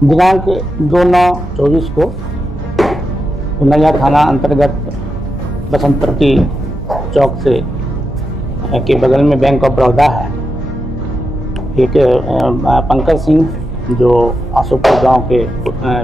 दिनांक दो नौ चौबीस को नया थाना अंतर्गत बसंतपट्टी चौक से के बगल में बैंक ऑफ़ बड़ौदा है। एक पंकज सिंह, जो अशोकपुर गाँव के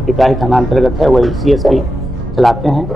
पिपराही थाना अंतर्गत है, वही सीएसपी चलाते हैं।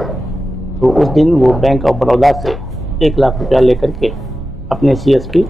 तो उस दिन वो बैंक ऑफ़ बड़ौदा से एक लाख रुपया लेकर के अपने सीएसपी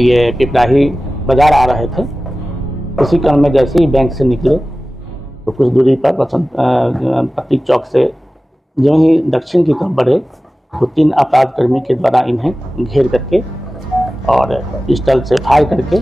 ये पिपराही बाज़ार आ रहे थे। उसी क्रम में जैसे ही बैंक से निकले तो कुछ दूरी पर बसंत पट्टी चौक से जो ही दक्षिण की तरफ़ बढ़े तो तीन अपराध कर्मी के द्वारा इन्हें घेर करके और पिस्टल से फायर करके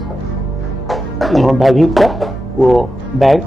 भयभीत कर वो बैग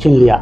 छीन लिया।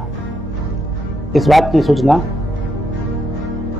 इस बात की सूचना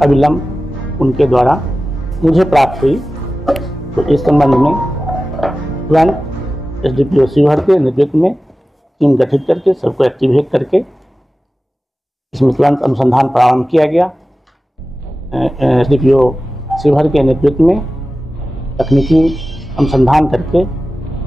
अविलंब उनके द्वारा मुझे प्राप्त हुई। तो इस संबंध में तुरंत S D P O Shivhar के नेतृत्व में टीम गठित करके, सबको एक्टिवेट करके इसमें तुरंत अनुसंधान प्रारंभ किया गया। एस शिवहर के नेतृत्व में तकनीकी अनुसंधान करके,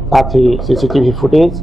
साथ ही सीसीटीवी फुटेज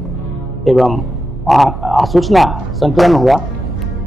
एवं आसूचना संकलन हुआ,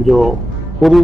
जो पूरी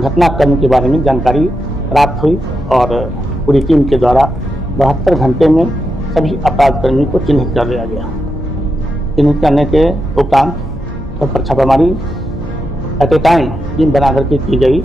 घटनाक्रम के बारे में जानकारी प्राप्त हुई और पूरी टीम के द्वारा बहत्तर घंटे में सभी अपराध कर्मी को चिन्हित कर लिया गया। चिन्हित करने के उपरांत सब पर छापामारी एट ए टाइम टीम बना करके की गई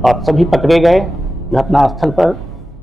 और सभी पकड़े गए। घटनास्थल पर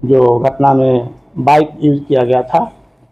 जो घटना में बाइक यूज़ किया गया था,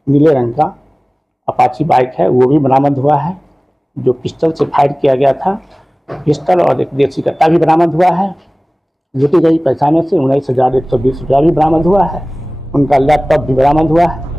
नीले रंग का अपाची बाइक है, वो भी बरामद हुआ है। जो पिस्टल से फायर किया गया था पिस्टल और एक देसी कट्टा भी बरामद हुआ है। लूटी गई में से उन्नीस हज़ार एक सौ बीस रुपया भी बरामद हुआ है। उनका लैपटॉप भी बरामद हुआ है।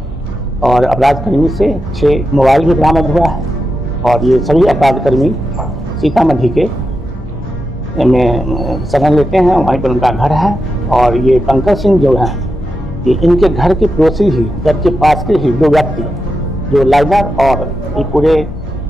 और अपराध कर्मी से छः मोबाइल भी बरामद हुआ है और ये सभी अपराध कर्मी सीतामढ़ी के में शरण लेते हैं, वहीं पर उनका घर है और ये पंकज सिंह जो हैं, ये इनके घर के पड़ोसी ही, घर के पास के ही दो व्यक्ति, जो लाइनर और ये पूरे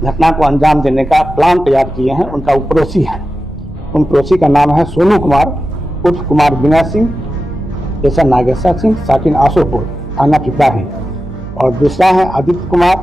घटना को अंजाम देने का प्लान तैयार किए हैं, उनका वो पड़ोसी है। उन पड़ोसी का नाम है सोनू कुमार, उर्फ़ कुमार बिना सिंह ऐसा नागेश्वर सिंह, साकिन आशोपुर थाना पिपराही। और दूसरा है आदित्य कुमार,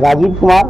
राजीव कुमार।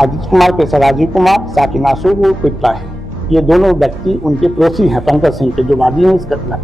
आदित्य कुमार पेशा राजीव कुमार साकिन आशोपुर पिपराही ये दोनों व्यक्ति उनके पड़ोसी हैं, पंकज सिंह के जो वादी हैं इस घटना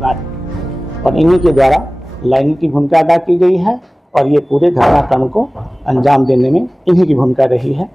और इन्हीं के द्वारा लाइन की भूमिका अदा की गई है और ये पूरे घटनाक्रम को अंजाम देने में इन्हीं की भूमिका रही है।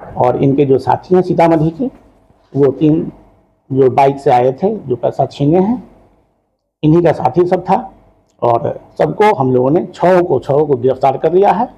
और इनके जो साथी हैं सीतामढ़ी के, वो तीन जो बाइक से आए थे, जो पैसा छीने हैं, इन्हीं का साथी सब था। और सबको हम लोगों ने छः को छः को गिरफ़्तार कर लिया है।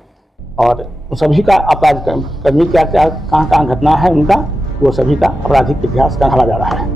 और सभी का अपराध कर्म- क्या क्या कहाँ कहाँ घटना है उनका वो सभी का आपराधिक इतिहास कहा जा रहा है।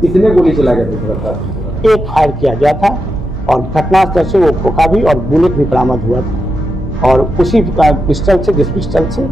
कितने गोली चला गया एक फायर किया गया था और घटनास्थल से वो खोखा भी और बुलेट भी बरामद हुआ था। और उसी पिस्टल से जिस पिस्टल से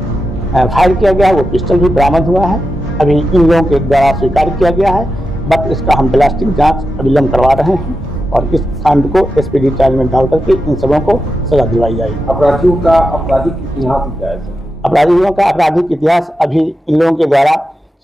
फायर किया गया है वो पिस्टल भी बरामद हुआ है। अभी इन लोगों के द्वारा स्वीकार किया गया है बट इसका हम प्लास्टिक जाँच अविलंब करवा रहे हैं। और इस कांड को एसपीडी चार्ज में डाल करके इन सबों को सजा दिलवाई जाएगी। अपराधियों का आपराधिक इतिहास क्या है अपराधियों का आपराधिक इतिहास अभी इन लोगों के द्वारा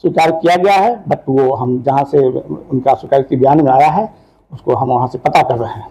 स्वीकार किया गया है बट वो हम जहाँ से उनका स्वीकृति बयान में आया है उसको हम वहाँ से पता कर रहे हैं।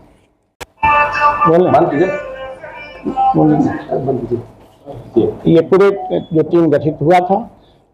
ये पूरे जो टीम गठित हुआ था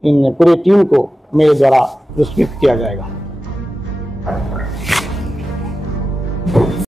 इन पूरे टीम को मेरे द्वारा पुरस्कृत किया जाएगा।